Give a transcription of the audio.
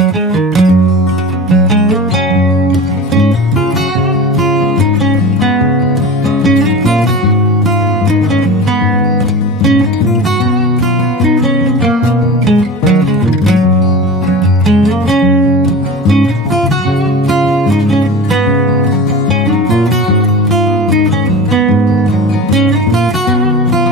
Música